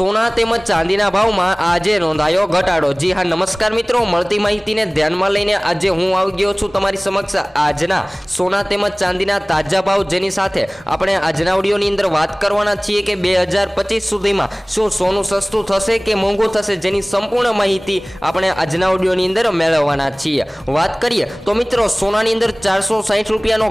સોના તેમજ ચાંદીના ભાવમાં આજે નોંધાયો ઘટાડો. જી હા, નમસ્કાર મિત્રો. મળતી માહિતીને ધ્યાનમાં લઈને આજે હું આવી ગયો છું તમારી સમક્ષ આજના સોના તેમજ ચાંદીના તાજા ભાવ. જેની સાથે આપણે આજના ઓડિયોની અંદર વાત કરવાના છીએ કે બે હજાર પચીસ સુધીમાં શું સોનું સસ્તું થશે કે મોંઘું થશે જેની સંપૂર્ણ માહિતી આપણે આજના ઓડિયોની અંદર મેળવવાના છીએ. વાત કરીએ તો મિત્રો, સોનાની અંદર ચારસો સાહીઠ રૂપિયાનો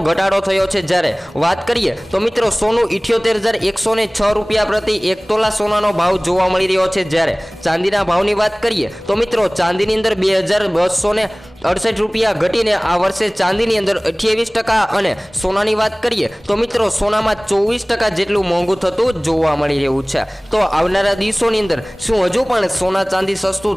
ઘટાડો થયો છે. જ્યારે વાત કરીએ તો મિત્રો, સોનું ઇઠ્યોતેર હજાર એકસો ને છ રૂપિયા પ્રતિ એક તોલા સોનાનો ભાવ જોવા મળી રહ્યો છે. જ્યારે ચાંદીના ભાવની વાત કરીએ, તો મિત્રો ચાંદીની અંદર બે હજાર બસો ને અડસઠ રૂપિયા ઘટીને આ વર્ષે ચાંદીની અંદર અઠ્યાવીસ ટકા અને સોનાની વાત કરીએ તો મિત્રો સોનામાં ચોવીસ ટકા જેટલું મોંઘું થતું જોવા મળી રહ્યું છે. તો આવનારા દિવસોની અંદર શું હજુ પણ સોના ચાંદી સસ્તું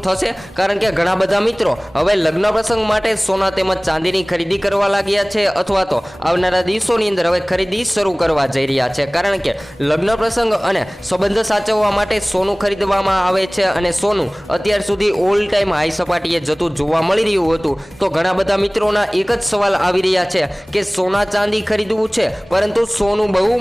થશે? કારણ કે ઘણા બધા મિત્રો હવે લગ્ન પ્રસંગ માટે સોના તેમજ ચાંદીની ખરીદી કરવા લાગ્યા છે અથવા તો આવનારા દિવસોની અંદર હવે ખરીદી શરૂ કરવા જઈ રહ્યા છે. કારણ કે લગ્ન પ્રસંગ અને સંબંધ સાચવવા માટે સોનું ખરીદવામાં આવે છે અને સોનું અત્યાર સુધી ઓલ ટાઈમ હાઈ સપાટીએ જતું જોવા મળી રહ્યું હતું. તો ઘણા બધા મિત્રોના એક જ સવાલ આવી રહ્યા છે કે સોના ચાંદી ખરીદવું છે, પરંતુ સોનું બહુ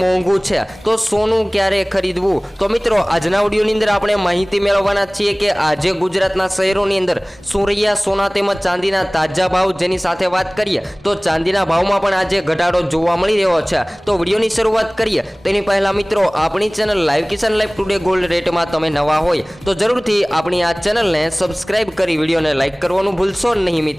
મોંઘું છે. તો સોનું ક્યારે ખરીદવું? તો મિત્રો, આજના ઓડિયોની અંદર આપણે માહિતી મેળવવાના છીએ કે આજે ગુજરાતના શહેરોની અંદર સુરૈયા સોના તેમજ ચાંદીના તાજા ભાવ જેની સાથે વાત કરીએ, તો ચાંદીના ભાવમાં પણ આજે ઘટાડો જોવા મળી રહ્યો છે. તો વિડીયોની શરૂઆત કરીએ. તેની પહેલા મિત્રો, આપણી channel live Kisan live today gold રેટમાં તમે નવા હોય, તો જરૂરથી આપણી આ ચેનલને સબસ્ક્રાઈબ કરી વિડીયોને લાઈક કરવાનું ભૂલશો નહીં, મિત્રો.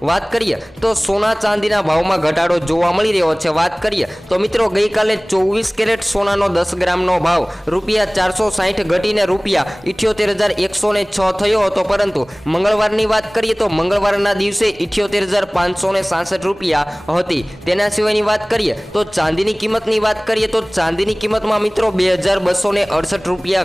વાત કરીએ તો સોના ચાંદીના ભાવમાં ઘટાડો જોવા મળી રહ્યો છે. વાત કરીએ તો મિત્રો, ગઈકાલે ચોવીસ કેરેટ સોનાનો દસ ગ્રામનો ભાવ રૂપિયા ચારસો સાહીઠ ઘટીને રૂપિયા ઇઠ્યોતેર હજાર એકસો ને છ થયો હતો. પરંતુ મંગળવારની વાત કરીએ તો મંગળવારના દિવસે ઇઠ્યોતેર હજાર પાંચસો ને સાસઠ રૂપિયા હતી. તેના સિવાયની વાત કરીએ તો ચાંદીની કિંમતની વાત કરીએ તો ચાંદીની કિંમતમાં મિત્રો બે હજાર બસો ને અડસઠ રૂપિયા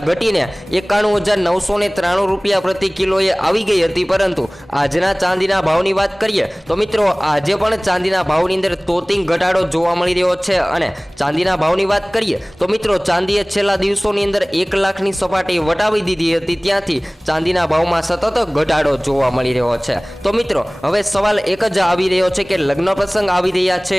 ઘટીને એકાણું હજાર નવસો ને ત્રાણું રૂપિયા પ્રતિ કિલોએ આવી ગઈ હતી. પરંતુ આજના ચાંદીના ભાવની વાત કરીએ, તો મિત્રો આજે પણ ચાંદીના ભાવની અંદર તોતિંગ ઘટાડો જોવા મળી રહ્યો છે અને ચાંદીના ભાવની વાત કરીએ, તો મિત્રો ચાંદીએ છેલ્લા દિવસોની અંદર એક લાખની સપાટી વટાવી દીધી હતી, ત્યાંથી ચાંદીના ભાવમાં સતત ઘટાડો જોવા મળી રહ્યો છે. તો મિત્રો, હવે સવાલ એક જ આવી રહ્યો છે કે લગ્ન પ્રસંગ આવી રહ્યા છે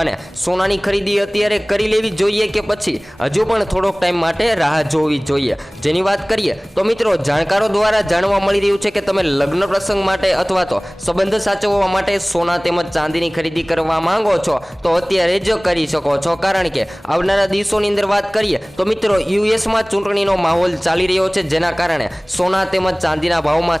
અને સોનાની ખરીદી અત્યારે કરી લેવી જોઈએ કે પછી હજુ પણ થોડોક ટાઈમ માટે રાહ જોવી જોઈએ? જેની વાત કરીએ, તો મિત્રો જાણકારો દ્વારા જાણવા મળી રહ્યું છે કે તમે લગ્ન પ્રસંગ માટે અથવા તો સંબંધ સાચવવા માટે સોના તેમજ ચાંદીની ખરીદી કરવા માંગો છો, તો અત્યારે જ કરી શકો છો. કારણ કે આવનારા દિવસોની અંદર વાત કરીએ, તો મિત્રો યુએસમાં ચૂંટણીનો માહોલ ચાલી રહ્યો છે, જેના કારણે સોના તેમજ ચાંદીના ભાવમાં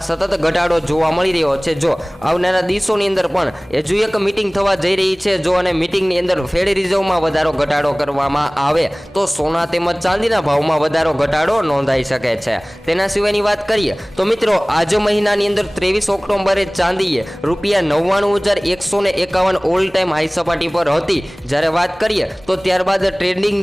સતત ઘટાડો જોવા મળી રહ્યો છે. જો આવનારા દિવસોની અંદર પણ હજુ એક મિટિંગ થવા જઈ રહી છે, જો અને મિટિંગની અંદર ફેડ રિઝર્વમાં વધારો ઘટાડો કરવામાં આવે, તો સોના તેમજ ચાંદીના ભાવમાં વધારો ઘટાડો નોંધાઈ શકે છે. તેના સિવાયની વાત કરીએ, તો મિત્રો, આજ મહિનાની અંદર ત્રેવીસ ઓક્ટોબરે ચાંદીએ રૂપિયા નવ્વાણું હજાર એકસો ને એકાવન ઓલ ટાઈમ હાઈ સપાટી પર હતી. જ્યારે વાત કરીએ તો ત્યારબાદ ટ્રેડિંગ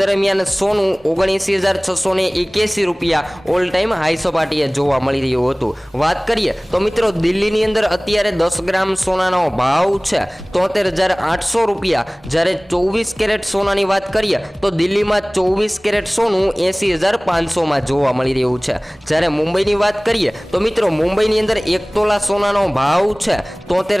દરમિયાન સોનું ઓગણએંસી હજાર છસો ને એક્યાસી રૂપિયા ઓલ ટાઈમ હાઈ સપાટીએ જોવા મળી રહ્યું હતું. વાત કરીએ તો મિત્રો દિલ્હીની અંદર અત્યારે દસ ગ્રામ સોનાનો ભાવ છે તોતેર હજાર આઠસો રૂપિયા. જ્યારે ચોવીસ કેરેટ સોનાની વાત કરીએ તો દિલ્હીમાં ચોવીસ કેરેટ સોનું એંસી હજાર પાંચસોમાં જોવા મળી રહ્યું છે. જ્યારે મુંબઈની વાત કરીએ તો મિત્રો મુંબઈની અંદર એક તોલા સોનાનો ભાવ છે તોતેર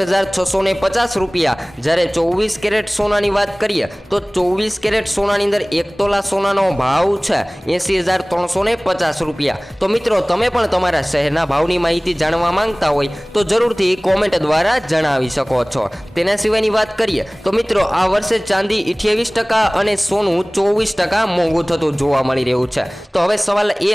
હજાર છસો ને પચાસ રૂપિયા. જ્યારે ચોવીસ કેરેટ સોનાની વાત કરીએ, તો ચોવીસ કેરેટ સોનાની અંદર એક તોલા સોનાનો ભાવ છે એંસી હજાર ત્રણસો ને પચાસ રૂપિયા. તો મિત્રો, તમે પણ તમારા શહેરના ભાવની માહિતી જાણવા માંગતા હોય, તો જરૂરથી કોમેન્ટ દ્વારા જણાવી શકો છો. તેના સિવાયની વાત કરીએ, તો મિત્રો, આ વર્ષે ચાંદી અઠ્યાવીસ ટકા અને સોનું ચોવીસ ટકા મોંઘું થતું જોવા મળી રહ્યું છે. તો હવે સવાલ એ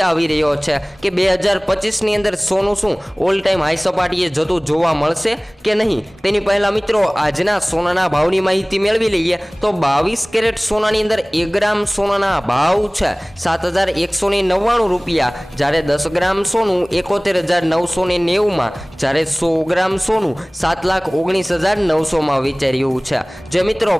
આવી રહ્યો છે કે બે હજાર પચીસની અંદર સોનું શું ઓલ ટાઈમ હાઈ સપાટીએ જતું જોવા મળશે કે નહીં. તેની પહેલાં મિત્રો, આજના સોનાના ભાવની માહિતી મેળવી લઈએ. તો બાવીસ કેરેટ સોનાની અંદર એક ગ્રામ સોનાના ભાવ છે સાત હજાર એકસો ને નવ્વાણું રૂપિયા. જ્યારે દસ ગ્રામ સોનું એકોતેર હજાર નવસો ને નેવુંમાં. જ્યારે સો ગ્રામ સોનું સાત લાખ ઓગણીસ હજાર નવસોમાં વેચાઈ રહ્યું છે. જે મિત્રો,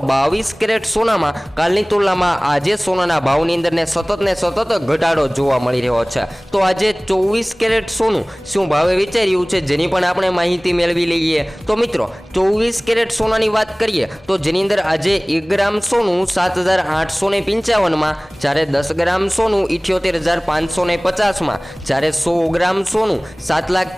બાવીસ કેરેટ સોનામાં કાલની તુલનામાં આજે સોનાના ભાવની અંદર ને સતત ને સતત ઘટાડો જોવા મળી રહ્યો છે. તો આજે ચોવીસ કેરેટ સોનું શું ભાવે વેચાઈ રહ્યું છે, જેની પણ આપણે માહિતી મેળવી લઈએ. તો મિત્રો, ચોવીસ કેરેટ સોનાની વાત કરીએ, તો જેની અંદર આજે એક ગ્રામ સોનું સાત હજાર આઠસો ને પંચાવનમાં, જ્યારે દસ ગ્રામ સોનું ઇઠ્યોતેર હજાર પાંચસો ને પચાસમાં, જ્યારે સો ગ્રામ સોનું સાત લાખ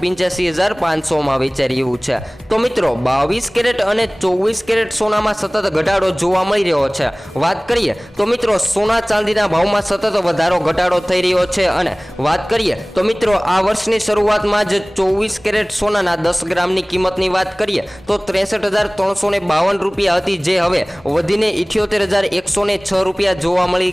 પંચ્યાસી હજાર પાંચસોમાં વેચાઈ રહ્યું છે. તો મિત્રો, બાવીસ કેરેટ અને ચોવીસ કેરેટ સોનામાં સતત ઘટાડો જોવા મળી રહ્યો છે. વાત કરીએ, તો મિત્રો, સોના ચાંદીના ભાવમાં સતત વધારો ઘટાડો થઈ રહ્યો છે અને વાત કરીએ, તો મિત્રો, આ વર્ષની શરૂઆતમાં જ ચોવીસ કેરેટ સોનાના દસ ગ્રામની કિંમતની વાત કરીએ તો ત્રેસઠ હજાર ત્રણસો ને બાવન રૂપિયા હતી જે હવે વધીને ઇઠ્યોતેર હજાર એકસો ને છ રૂપિયા જોવા મળી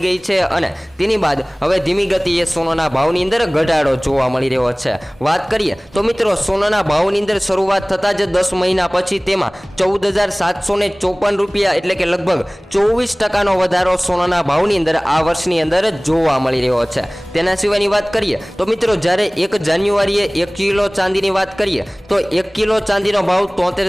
ગઈ છે અને તેની બાદ હવે ધીમી ગતિએ સોનાના ભાવની અંદર ઘટાડો જોવા મળી રહ્યો છે. વાત કરીએ તો મિત્રો, સોનાના ભાવની અંદર શરૂઆત થતાં જ દસ મહિના પછી તેમાં ચૌદ હજાર સાતસો ને ચોપન રૂપિયા એટલે કે લગભગ ચોવીસ ટકાનો વધારો સોનાના ભાવની અંદર આ વર્ષની અંદર જોવા મળી રહ્યો છે. તેના સિવાયની વાત કરીએ તો મિત્રો, જ્યારે એક જાન્યુઆરીએ એક કિલો ચાંદીની વાત કરીએ તો એક કિલો ચાંદીનો ભાવ તોતેર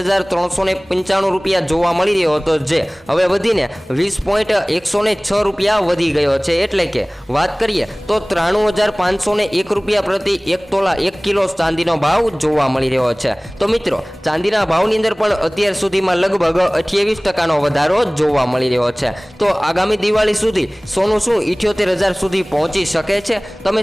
હજાર ત્રણસો ને પંચાણું રૂપિયા જોવા મળી રહ્યો હતો જે હવે વધીને વીસ પોઈન્ટ એકસો ને છ રૂપિયા વધી ગયો છે. એટલે કે વાત કરીએ તો ત્રાણું હજાર પાંચસો ને એક રૂપિયા પ્રતિ એક તોલા એક કિલો ચાંદીનો ભાવ જોવા મળી રહ્યો છે. તો મિત્રો, ચાંદીના ભાવની અંદર પણ અત્યાર સુધીમાં લગભગ અઠ્યાવીસ ટકાનો વધારો જોવા મળી રહ્યો છે. તો આગામી દિવાળી સુધી સોનું શું ઇઠ્યોતેર હજાર સુધી પહોંચી શકે છે? તમે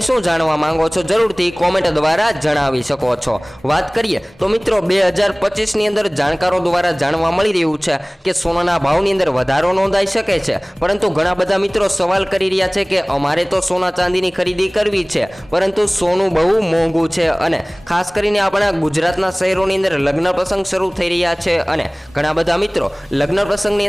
શું જાણવા માંગો છો? જરૂરથી કોમેન્ટ દ્વારા જણાવી શકો છો. વાત કરીએ તો મિત્રો, બે હજાર પચીસની અંદર જાણકારો દ્વારા જાણવા મળી રહ્યું છે કે સોનાના ભાવની અંદર વધારો નોંધાઈ શકે છે. પરંતુ ઘણા બધા મિત્રો સવાલ કરી રહ્યા છે કે અમારે તો સોના ચાંદીની ખરીદી કરવી છે, પરંતુ સોનું બહુ મોંઘું છે અને ખાસ કરીને આપણા ગુજરાતના શહેરોની અંદર લગ્ન પ્રસંગ શરૂ થઈ રહ્યા છે અને ઘણા બધા મિત્રો લગ્ન પ્રસંગની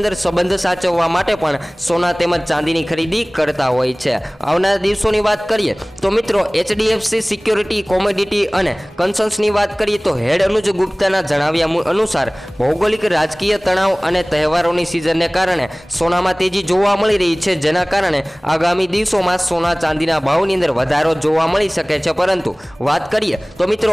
અંદર સંબંધ સાચવવા માટે પણ સોના તેમજ ચાંદીની ખરીદી કરતા હોય છે. આવનારા દિવસોની વાત કરીએ તો મિત્રો એચડીએફસી સિક્યોરિટી, કોમોડિટી અને કન્સર્ન્સની વાત કરીએ તો હેડ અનુજ ગુપ્તાના જણાવ્યા મુ- અનુસાર ભૌગોલિક રાજકીય તણાવ અને તહેવારોની સિઝનને કારણે સોનામાં તેજી જોવા મળી રહી છે. જેના કારણે આગામી દિવસોમાં સોના ચાંદીના ભાવની અંદર વધારો જોવા મળી શકે છે. પરંતુ વાત કરીએ તો મિત્રો,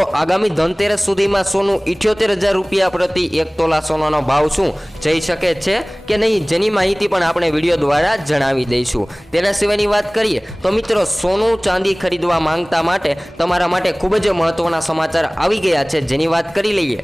આગામી ધનતેરસ સુધીમાં સોનું ઇઠ્યોતેર હજાર રૂપિયા પ્રતિ એક તોલા સોનાનો ભાવ શું જઈ શકે છે કે નહીં, જેની માહિતી પણ આપણે વીડિયો દ્વારા જણાવી દઈશું. તેના સિવાયની વાત કરીએ તો મિત્રો, સોનું ચાંદી ખરીદવા માંગતા માટે તમારા માટે ખૂબ જ મહત્વના સમાચાર આવી ગયા છે. જેની વાત કરી લઈએ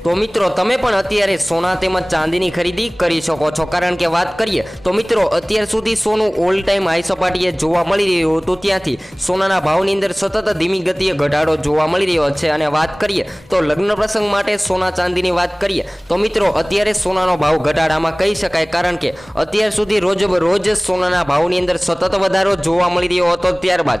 તો મિત્રો, તમે પણ અત્યારે સોના તેમજ ચાંદીની ખરીદી કરી શકો છો. કારણ કે વાત કરીએ, તો મિત્રો, અત્યાર સુધી સોનું ઓલ ટાઈમ હાઈ સપાટીએ જોવા મળી રહ્યું હતું. ત્યાંથી સોનાના ભાવની અંદર સતત ધીમી ગતિએ ઘટાડો જોવા મળી રહ્યો છે. અને વાત કરીએ, તો લગ્ન પ્રસંગ માટે સોના ચાંદીની વાત કરીએ, તો મિત્રો, અત્યારે સોનાનો ભાવ ઘટાડામાં કહી શકાય. કારણ કે અત્યાર સુધી રોજ રોજ સોનાના ભાવની અંદર સતત વધારો જોવા મળી રહ્યો હતો. ત્યારબાદ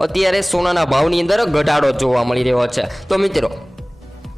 અત્યારે સોનાના ભાવની અંદર ઘટાડો જોવા મળી રહ્યો છે. તો મિત્રો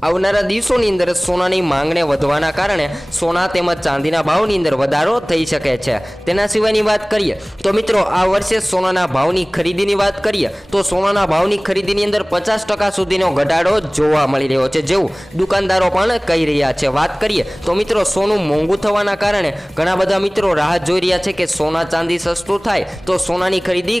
આવનારા દિવસોની અંદર સોનાની માંગને વધવાના કારણે સોના તેમજ ચાંદીના ભાવની અંદર વધારો થઈ શકે છે. તેના સિવાયની વાત કરીએ તો મિત્રો, આ વર્ષે સોનાના ભાવની ખરીદીની વાત કરીએ તો સોનાના ભાવની ખરીદીની અંદર પચાસ ટકા સુધીનો ઘટાડો જોવા મળી રહ્યો છે જેવું દુકાનદારો પણ કહી રહ્યા છે. વાત કરીએ તો મિત્રો, સોનું મોંઘું થવાના કારણે ઘણા બધા મિત્રો રાહ જોઈ રહ્યા છે કે સોના ચાંદી સસ્તું થાય તો સોનાની ખરીદી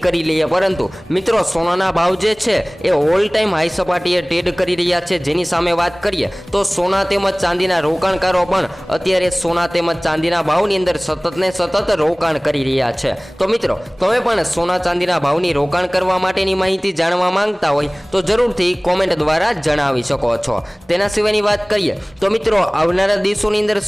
કરી લઈએ. પરંતુ મિત્રો, સોનાના ભાવ જે છે એ ઓલ ટાઈમ હાઈ સપાટીએ ટ્રેડ કરી રહ્યા છે. જેની સામે વાત કરીએ, તો સોના તેમજ ચાંદીના રોકાણકારો પણ અત્યારે સોના તેમજ ચાંદીના ભાવની અંદર સતત ને સતત રોકાણ કરી રહ્યા છે. તો મિત્રો, તમે પણ સોના ચાંદીના ભાવની રોકાણ કરવા માટેની માહિતી જાણવા માંગતા હોય, તો જરૂરથી કોમેન્ટ દ્વારા જણાવી શકો છો. તેના સિવાયની વાત કરીએ, તો મિત્રો, આવનારા દિવસોની અંદર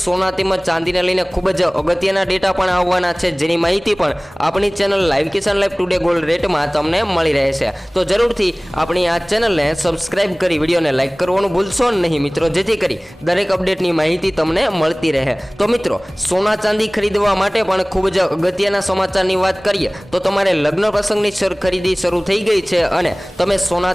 સોના તેમજ ચાંદીને લઈને ખૂબ જ અગત્યના ડેટા પણ આવવાના છે, જેની માહિતી પણ આપણી channel live Kisan live today gold રેટમાં તમને મળી રહેશે. તો જરૂરથી આપણી આ ચેનલને સબસ્ક્રાઈબ કરી વિડીયોને લાઈક કરવાનું ભૂલશો નહીં મિત્રો. જેથી કરી દરેક અપડેટની માહિતી તમને મળતી રહે. તો મિત્રો, સોના ચાંદી ખરીદવા માટે પણ ખૂબ જ અગત્યના સમાચારની વાત કરીએ, તો તમારે લગ્ન પ્રસંગની ખરીદી શરૂ થઈ ગઈ છે અને તમે સોના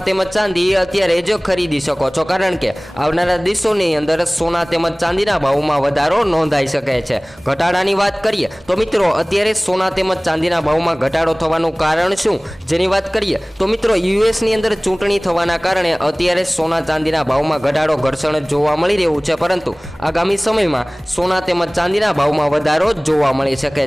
તેમજ ચાંદી અત્યારે જ ખરીદી શકો છો. કારણ કે આવનારા દિવસોની અંદર સોના તેમજ ચાંદીના ભાવમાં વધારો નોંધાઈ શકે છે. ઘટાડાની વાત કરીએ, તો મિત્રો, અત્યારે સોના તેમજ ચાંદીના ભાવમાં ઘટાડો થવાનું કારણ શું? જેની વાત કરીએ, તો મિત્રો, યુએસની અંદર ચૂંટણી થવાના કારણે અત્યારે સોના ચાંદીના ભાવમાં ઘટાડો ઘર્ષણ જોવા મળી રહ્યું છે, પરંતુ આગામી સમયમાં સોના તેમજ ચાંદીના ભાવમાં વધારો જોવા મળી શકે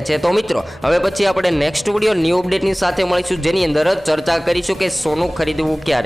છે. તો મિત્રો, હવે પછી આપણે નેક્સ્ટ વીડિયો ન્યૂ અપડેટની સાથે મળીશું, જેની અંદર ચર્ચા કરીશું કે સોનું ખરીદવું ક્યારે?